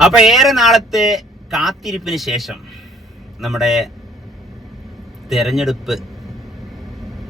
അപ്പൊ ഏറെ നാളത്തെ കാത്തിരിപ്പിന് ശേഷം നമ്മുടെ തെരഞ്ഞെടുപ്പ്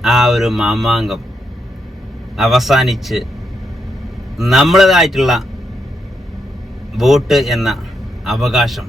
ആ ഒരു മാമാങ്കം അവസാനിച്ച് നമ്മളതായിട്ടുള്ള വോട്ട് എന്ന അവകാശം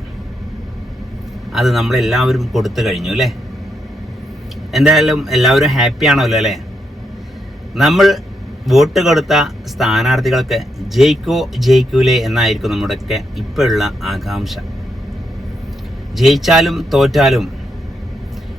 അത് നമ്മളെല്ലാവരും കൊടുത്തു കഴിഞ്ഞു അല്ലേ? എന്തായാലും എല്ലാവരും ഹാപ്പി ആണല്ലോ അല്ലേ? നമ്മൾ വോട്ട് കൊടുത്ത സ്ഥാനാർത്ഥികൾക്ക് ജയിക്കോ ജയിക്കൂലേ എന്നായിരിക്കും നമ്മുടെയൊക്കെ ഇപ്പോഴുള്ള ആകാംക്ഷ. ജയിച്ചാലും തോറ്റാലും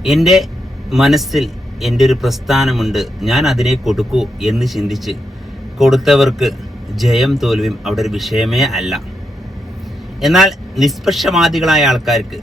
എന്റെ മനസ്സിൽ എന്റെ ഒരു പ്രസ്ഥാനമുണ്ട്. ഞാൻ അതിനെ കൊടുക്കൂ എന്ന് ചിന്തിച്ച് കൊടുത്തവർക്ക് ജയം തോൽവിയും അവിടെ ഒരു വിഷയമേ അല്ല. എന്നാൽ നിഷ്പക്ഷവാദികളായ ആൾക്കാർക്ക്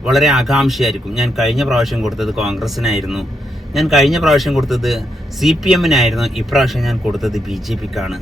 വളരെ ആകാംക്ഷയായിരിക്കും. ഞാൻ കഴിഞ്ഞ പ്രാവശ്യം കൊടുത്തത് കോൺഗ്രസിനായിരുന്നു ഞാൻ കഴിഞ്ഞ പ്രാവശ്യം കൊടുത്തത് സി പി എമ്മിനായിരുന്നു ഇപ്രാവശ്യം ഞാൻ കൊടുത്തത് ബി ജെ പിക്കാണ്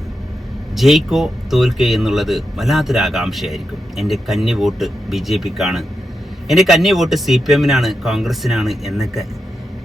ജയിക്കോ തോൽക്കോ എന്നുള്ളത് വല്ലാത്തൊരു ആകാംക്ഷയായിരിക്കും എന്റെ കന്നി വോട്ട് ബി ജെ പിക്കാണ് എന്റെ കന്നി വോട്ട് സി പി എമ്മിനാണ് കോൺഗ്രസിനാണ് എന്നൊക്കെ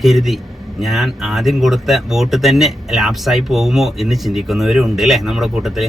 കരുതി ഞാൻ ആദ്യം കൊടുത്ത വോട്ട് തന്നെ ലാപ്സായി പോകുമോ എന്ന് ചിന്തിക്കുന്നവരുണ്ട് അല്ലേ നമ്മുടെ കൂട്ടത്തിൽ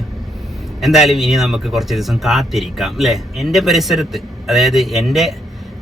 എന്തായാലും ഇനി നമുക്ക് കുറച്ച് ദിവസം കാത്തിരിക്കാം അല്ലേ? എന്റെ പരിസരത്ത് അതായത് എന്റെ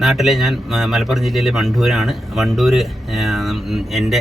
നാട്ടിലെ ഞാൻ മലപ്പുറം ജില്ലയിലെ വണ്ടൂരാണ്. വണ്ടൂർ എന്റെ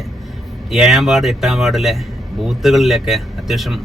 ഏഴാം വാർഡ് എട്ടാം വാർഡിലെ ബൂത്തുകളിലൊക്കെ അത്യാവശ്യം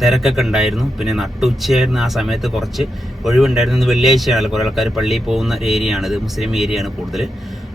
തിരക്കൊക്കെ ഉണ്ടായിരുന്നു. പിന്നെ നട്ടുച്ചയായിരുന്നു ആ സമയത്ത് കുറച്ച് ഒഴിവുണ്ടായിരുന്നു. ഇന്ന് വെള്ളിയാഴ്ചയാണല്ലോ കുറേ ആൾക്കാർ പള്ളിയിൽ പോകുന്ന ഏരിയയാണ് ഇത് മുസ്ലിം ഏരിയയാണ് കൂടുതൽ.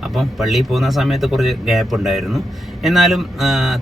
അപ്പം പള്ളിയിൽ പോകുന്ന സമയത്ത് കുറച്ച് ഗ്യാപ്പ് ഉണ്ടായിരുന്നു. എന്നാലും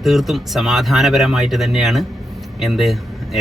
തീർത്തും സമാധാനപരമായിട്ട് തന്നെയാണ് എന്ത്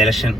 ഇലക്ഷൻ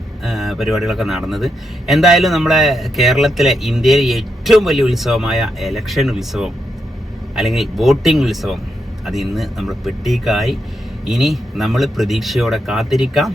പരിപാടികളൊക്കെ നടന്നത്. എന്തായാലും നമ്മുടെ കേരളത്തിലെ ഇന്ത്യയിലെ ഏറ്റവും വലിയ ഉത്സവമായ ഇലക്ഷൻ ഉത്സവം അല്ലെങ്കിൽ വോട്ടിംഗ് ഉത്സവം അത് ഇന്ന് നമ്മൾ പെട്ടിക്കായി. ഇനി നമ്മൾ പ്രതീക്ഷയോടെ കാത്തിരിക്കാം.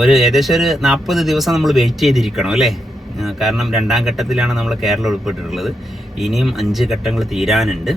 ഒരു ഏകദേശം ഒരു നാൽപ്പത് ദിവസം നമ്മൾ വെയിറ്റ് ചെയ്തിരിക്കണം അല്ലേ? കാരണം രണ്ടാം ഘട്ടത്തിലാണ് നമ്മൾ കേരളം ഉൾപ്പെട്ടിട്ടുള്ളത്. ഇനിയും അഞ്ച് ഘട്ടങ്ങൾ തീരാനുണ്ട്.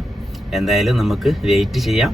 എന്തായാലും നമുക്ക് വെയിറ്റ് ചെയ്യാം.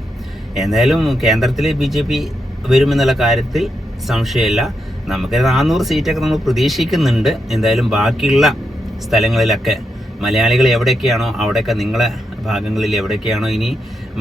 എന്തായാലും കേന്ദ്രത്തിൽ ബി ജെ പി വരുമെന്നുള്ള കാര്യത്തിൽ സംശയമില്ല. നമുക്ക് നാനൂറ് സീറ്റൊക്കെ നമ്മൾ പ്രതീക്ഷിക്കുന്നുണ്ട്. എന്തായാലും ബാക്കിയുള്ള സ്ഥലങ്ങളിലൊക്കെ മലയാളികൾ എവിടെയൊക്കെയാണോ അവിടെയൊക്കെ നിങ്ങളെ ഭാഗങ്ങളിൽ എവിടെയൊക്കെയാണോ ഇനി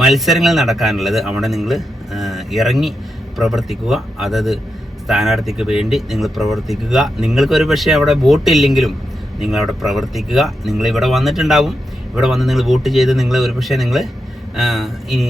മത്സരങ്ങൾ നടക്കാനുള്ളത് അവിടെ നിങ്ങൾ ഇറങ്ങി പ്രവർത്തിക്കുക. അതത് സ്ഥാനാർത്ഥിക്ക് വേണ്ടി നിങ്ങൾ പ്രവർത്തിക്കുക. നിങ്ങൾക്കൊരു പക്ഷേ അവിടെ വോട്ടില്ലെങ്കിലും നിങ്ങൾ അവിടെ പ്രവർത്തിക്കുക. നിങ്ങൾ ഇവിടെ വന്നിട്ടുണ്ടാവും. ഇവിടെ വന്ന് നിങ്ങൾ വോട്ട് ചെയ്ത് നിങ്ങൾ ഒരു പക്ഷേ നിങ്ങൾ ഇനി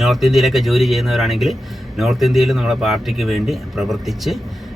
നോർത്ത് ഇന്ത്യയിലൊക്കെ ജോലി ചെയ്യുന്നവരാണെങ്കിൽ നോർത്ത് ഇന്ത്യയിൽ നമ്മളെ പാർട്ടിക്ക് വേണ്ടി പ്രവർത്തിച്ച്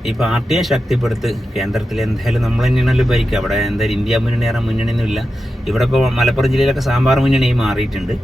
ഈ പാർട്ടിയെ ശക്തിപ്പെടുത്ത് കേന്ദ്രത്തിൽ എന്തായാലും നമ്മൾ തന്നെയാണല്ലോ ഭരിക്കുക. അവിടെ എന്തായാലും ഇന്ത്യ മുന്നണി ഏറെ മുന്നണിയൊന്നുമില്ല ഇവിടെ ഇപ്പോൾ മലപ്പുറം ജില്ലയിലൊക്കെ സാമ്പാർ മുന്നണിയായി മാറിയിട്ടുണ്ട്.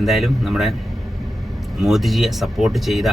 എന്തായാലും നമ്മുടെ മോദിജിയെ സപ്പോർട്ട് ചെയ്ത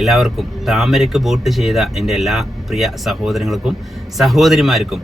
എല്ലാവർക്കും താമരയ്ക്ക് വോട്ട് ചെയ്ത എന്റെ എല്ലാ പ്രിയ സഹോദരങ്ങൾക്കും സഹോദരിമാർക്കും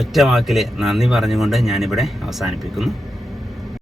ഒറ്റ വാക്കിൽ നന്ദി പറഞ്ഞുകൊണ്ട് ഞാനിവിടെ അവസാനിപ്പിക്കുന്നു.